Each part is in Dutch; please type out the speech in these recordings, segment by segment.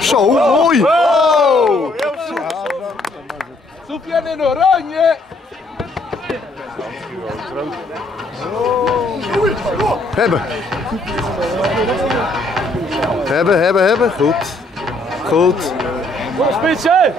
Zo, mooi. Oh! Sofian in oranje. Hebben. Hebben, hebben, hebben. Goed. Goed. Spitsen.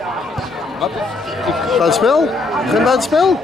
Buitenspel? Geen buitenspel?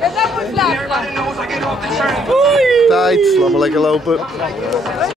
Tijd. Laat maar lekker lopen.